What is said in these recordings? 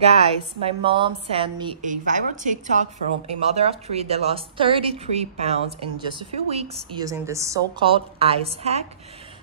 Guys, my mom sent me a viral TikTok from a mother of three that lost 33 pounds in just a few weeks using this so-called ice hack.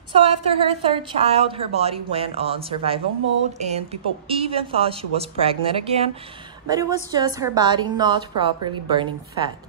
So after her third child, her body went on survival mode and people even thought she was pregnant again, but it was just her body not properly burning fat.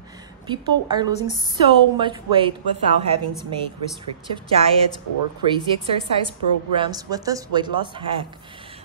People are losing so much weight without having to make restrictive diets or crazy exercise programs with this weight loss hack.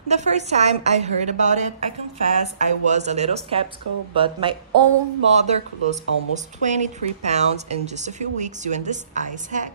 The first time I heard about it, I confess I was a little skeptical, but my own mother lose almost 23 pounds in just a few weeks doing this ice hack.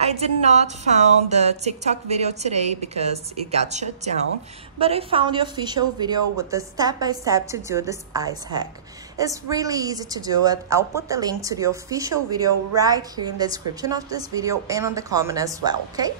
I did not found the TikTok video today because it got shut down, but I found the official video with the step-by-step -step to do this ice hack. It's really easy to do it. I'll put the link to the official video right here in the description of this video and on the comment as well, okay?